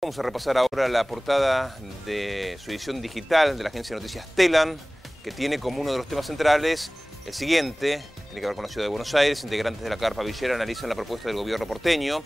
Vamos a repasar ahora la portada de su edición digital de la agencia de noticias Telan, que tiene como uno de los temas centrales el siguiente, tiene que ver con la ciudad de Buenos Aires, integrantes de la Carpa Villera analizan la propuesta del gobierno porteño.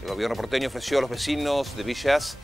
El gobierno porteño ofreció a los vecinos de villas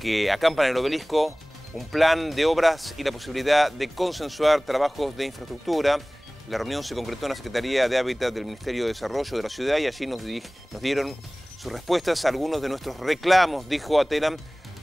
que acampan en el obelisco un plan de obras y la posibilidad de consensuar trabajos de infraestructura. La reunión se concretó en la Secretaría de Hábitat del Ministerio de Desarrollo de la ciudad y allí nos, nos dieron sus respuestas a algunos de nuestros reclamos, dijo a Telam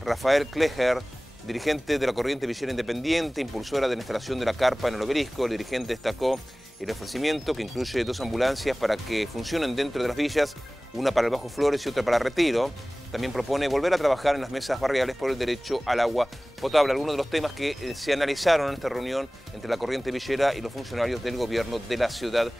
Rafael Kleger, dirigente de la Corriente Villera Independiente, impulsora de la instalación de la carpa en el obelisco. El dirigente destacó el ofrecimiento que incluye dos ambulancias para que funcionen dentro de las villas, una para el Bajo Flores y otra para Retiro. También propone volver a trabajar en las mesas barriales por el derecho al agua potable. Algunos de los temas que eh, se analizaron en esta reunión entre la Corriente Villera y los funcionarios del gobierno de la ciudad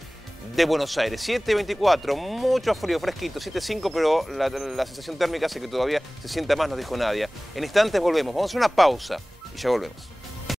de Buenos Aires. 7.24, mucho frío, fresquito, 7.5, pero la, sensación térmica hace que todavía se sienta más, nos dijo Nadia. En instantes volvemos, vamos a hacer una pausa y ya volvemos.